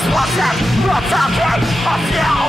explosive Not talking I feel